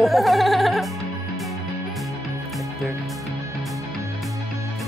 오.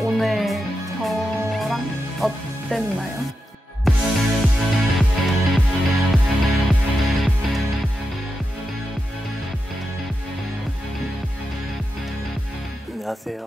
오늘 저랑 어땠나요? 안녕하세요.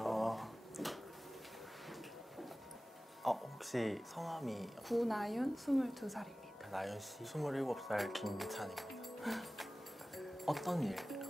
어, 혹시 성함이 구나윤 22살입니다. 나연 씨 27살 김찬입니다. 어떤 일?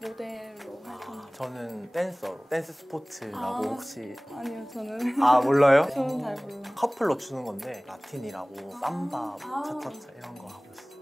모델로 활동. 아, 저는 댄서로 댄스 스포츠라고 아. 혹시 아니요, 저는 아 몰라요? 저는 잘 몰라요. 커플로 추는 건데 라틴이라고 삼바, 아. 차차차 이런 거 하고 있어요.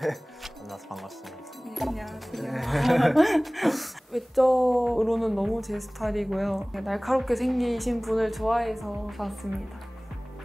네. 만나서 반갑습니다. 네, 안녕하세요. 외적으로는 너무 제 스타일이고요. 날카롭게 생기신 분을 좋아해서 봤습니다.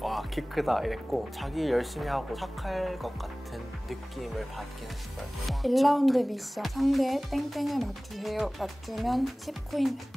와 키 크다 이랬고 자기 열심히 하고 착할 것 같은 느낌을 받긴 했어요. 1라운드 미션 상대의 땡땡을 맞추세요. 맞추면 10코인 획득.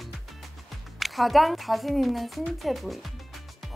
음. 가장 자신 있는 신체 부위.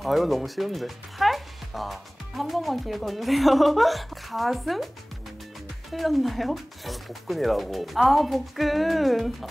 아 이거 너무 쉬운데. 팔? 아 한 번만 기회 더 주세요. 가슴? 음, 틀렸나요? 저는 복근이라고. 아 복근. 어.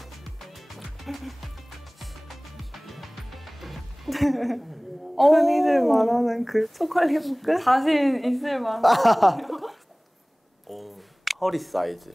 흔히들 말하는 그 초콜릿 복근? 자신 있을 만한. 오, 허리 사이즈.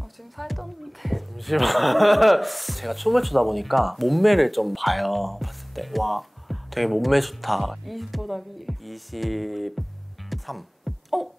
어, 지금 살 떴는데. 잠시만. 제가 춤을 추다 보니까 몸매를 좀 봐요. 봤을 때. 와, 되게 몸매 좋다. 20보다 위에. 23. 어?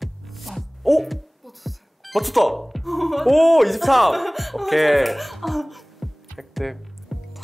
오! 맞췄어요. 맞췄다! 오! 23! 오케이. 획득.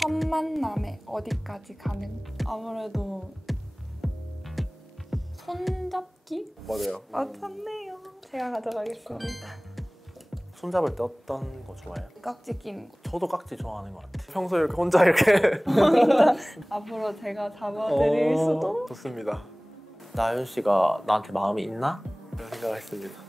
첫 만남에 어디까지 가능? 아무래도 손잡기? 맞아요. 맞췄네요. 제가 가져가겠습니다. 손잡을 때 어떤 거 좋아해요? 깍지 끼는 거. 저도 깍지 좋아하는 것 같아요. 평소에 이렇게 혼자 이렇게. 앞으로 제가 잡아드릴 어, 수도? 좋습니다. 나윤 씨가 나한테 마음이 있나? 이런 생각을 했습니다.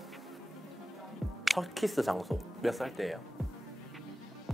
첫 키스 장소 몇 살 때예요?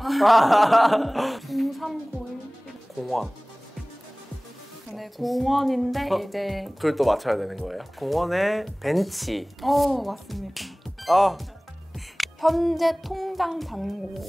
중3, 고1. 공원. 네, 공원인데 어? 이제 그걸 또 맞춰야 되는 거예요? 공원에 벤치. 어 맞습니다. 아 현재 통장 잔고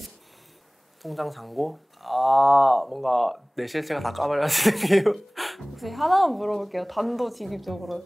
통장 잔고. 아 뭔가 내 실체가 다 까발려지는 이유. 혹시 하나만 물어볼게요. 단도직입적으로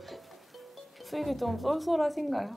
수익이 좀 쏠쏠하신가요?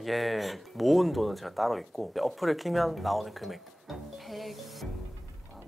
이게 모은 돈은 제가 따로 있고 어플을 키면 나오는 금액. 100만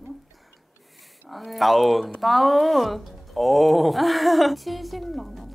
원? 아니 다운. 다운 오 70만 원.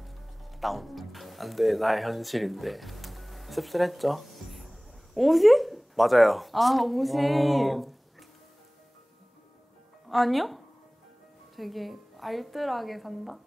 다운. 안돼 나의 현실인데 씁쓸했죠. 50? 맞아요. 아 50. 어. 아니요? 되게 알뜰하게 산다.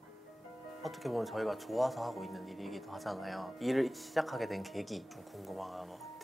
어떻게 보면 저희가 좋아서 하고 있는 일이기도 하잖아요. 일을 시작하게 된 계기 좀 궁금한 것 같아요.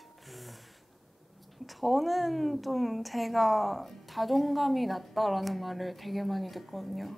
저는 좀 제가 자존감이 낮다라는 말을 되게 많이 듣거든요.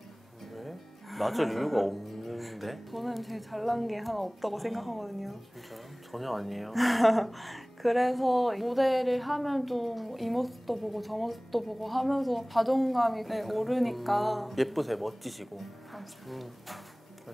왜? 낮을 이유가 없는데? 저는 제일 잘난 게 하나 없다고 생각하거든요. 진짜요? 전혀 아니에요. 그래서 모델을 하면 좀 이 모습도 보고 저 모습도 보고 하면서 자존감이 네, 오르니까 예쁘세요, 멋지시고 음.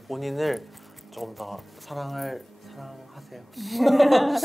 본인을 조금 더 사랑할 사랑하세요.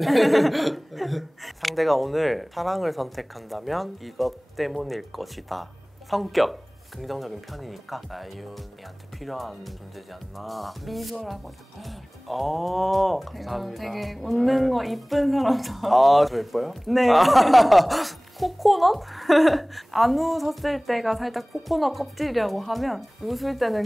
상대가 오늘 사랑을 선택한다면 이것 때문일 것이다. 성격 긍정적인 편이니까 나윤이한테 필요한 존재지 않나. 미소라고 자꾸 어 제가 감사합니다. 되게 웃는 거 이쁜 사람 좋아. 아저 예뻐요? 네. 코코넛? 안 웃었을 때가 살짝 코코넛 껍질이라고 하면 웃을 때는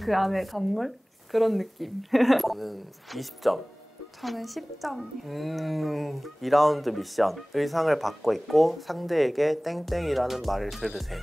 그 안에 단물? 그런 느낌. 저는 20점. 저는 10점이에요. 음, 2라운드 미션. 의상을 받고 있고 상대에게 땡땡이라는 말을 들으세요.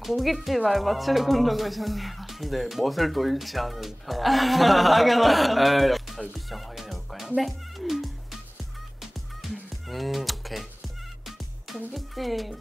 고깃집 알 맞출 아. 좋네요. 근데 멋을 또 잃지 않은 편안. 당연하죠. 저희 미션 확인해 볼까요? 네. 음, 오케이. 고깃집에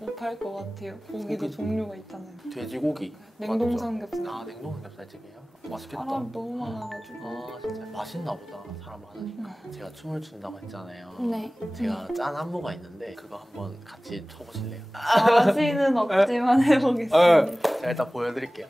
못할 것 같아요. 고기도 고기. 종류가 있잖아요. 돼지고기. 네, 냉동 삼겹살. 아 냉동 삼겹살집이에요? 맛있겠다. 사람 너무 많아가지고. 아 진짜 맛있나 보다. 사람 많으니까. 음. 제가 춤을 춘다고 했잖아요. 네. 제가 짠 안무가 있는데 그거 한번 같이 쳐보실래요? 아직은 없지만 네. 해보겠습니다. 네. 제가 일단 보여드릴게요.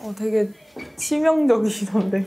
어 되게 치명적이던데.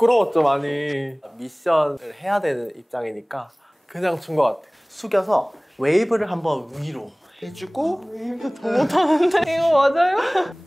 부끄러웠죠 많이 미션을 해야 되는 입장이니까 그냥 준 것 같아 숙여서 웨이브를 한번 위로 해주고 이거 맞아요?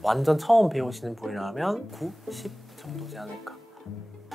완전 처음 배우시는 분이라면 9, 10 정도지 않을까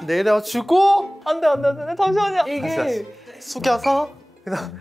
내려주고 안돼 안돼 안돼 잠시만요. 다시, 이게 다시. 숙여서 그다음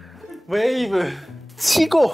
웨이브 치고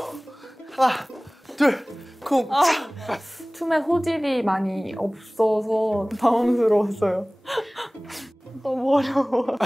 하나 둘쿵 아, 춤에 소질이 많이 없어서 당황스러웠어요. 너무 어려워.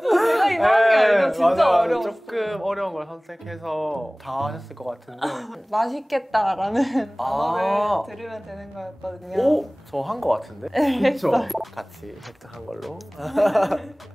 제가 이상한 게 아니라 진짜 어려워. 조금 어려운 걸 선택해서 다 하셨을 것 같은데 맛있겠다라는 아. 단어를 들으면 되는 거였거든요. 오? 저한것 같은데? 네? 했어요. 같이 획득한 걸로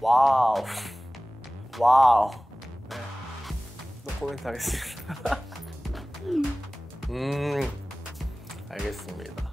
wow wow 네. 노 코멘트 하겠습니다 음 알겠습니다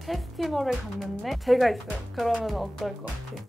페스티벌을 갔는데 제가 있어요. 그러면 어떨 것 같아요?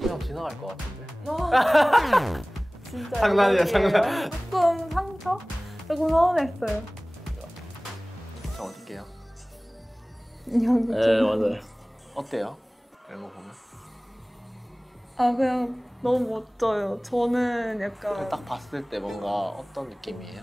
그냥 지나갈 것 같은데 진짜 장난이야. 장난. 조금 상처? 조금 서운했어요. 저 어딜게요? 여기 좀. 어때요? 외모 보면? 아 그냥 너무 멋져요. 저는 약간 딱 봤을 때 뭔가 어떤 느낌이에요?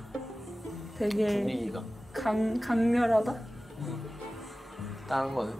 되게 분위기가 강 강렬하다. 다른 거는?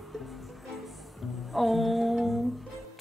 어.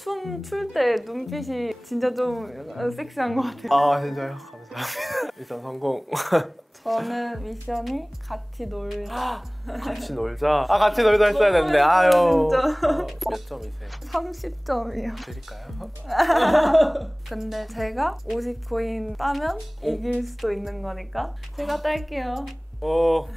춤 출 때 눈빛이 진짜 좀 섹시한 것 같아요. 아 진짜요? 감사합니다 일단 성공 저는 미션이 같이 놀자. 같이 놀자 아 같이 놀자 했어야 됐는데 아유 진짜. 어, 몇 점이세요? 30점이요. 드릴까요? 근데 제가 59인 따면 오. 이길 수도 있는 거니까 제가 딸게요. 오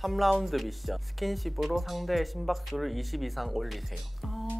3라운드 미션 스킨십으로 상대의 심박수를 20 이상 올리세요 아.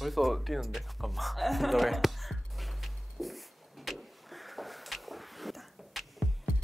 벌써 뛰는데? 잠깐만. 진정해.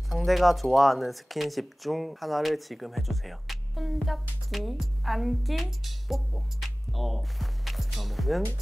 상대가 좋아하는 스킨십 중 하나를 지금 해주세요. 손잡기, 안기, 뽀뽀. 어. 그러면은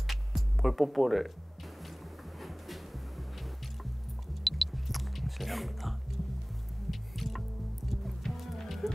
볼 뽀뽀를. 실례합니다.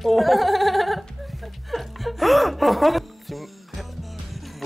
오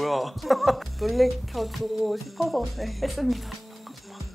뭐야 놀래켜주고 싶어서 네, 했습니다.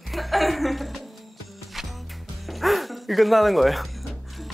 이 끝나는 거예요?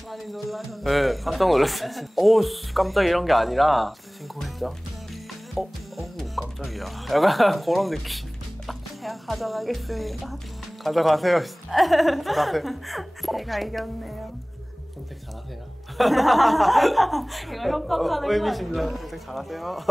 많이 놀라셨나요? 네 깜짝 놀랐어요. 어우 씨, 깜짝 이런 게 아니라 신고했죠 어? 어우 깜짝이야 약간 그런 느낌 제가 가져가겠습니다. 가져가세요 가져가세요 제가 이겼네요. 선택 잘하세요 이거 협박하는 거 아니에요? 의미심장 선택 잘하세요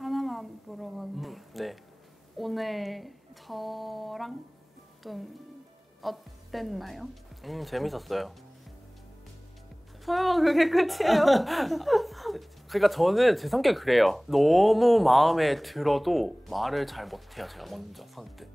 하나만 물어봤는데 음, 네 오늘 저랑 좀 어땠나요? 음, 재밌었어요 설마 그게 끝이에요? 그러니까 저는 제 성격이 그래요 너무 마음에 들어도 말을 잘 못해요 제가 먼저 선뜻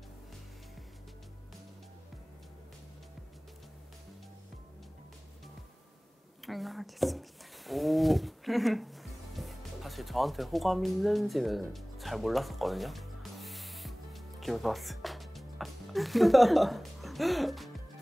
알겠습니다. 오 사실 저한테 호감 있는지는 잘 몰랐었거든요 기분 좋았어요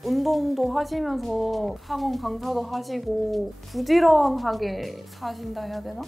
운동도 하시면서 학원 강사도 하시고 부지런하게 사신다 해야 되나?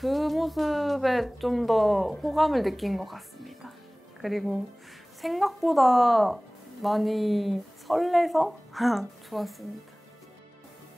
그 모습에 좀 더 호감을 느낀 것 같습니다. 그리고 생각보다 많이 설레서 좋았습니다.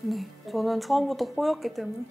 네, 저는 처음부터 호였기 때문에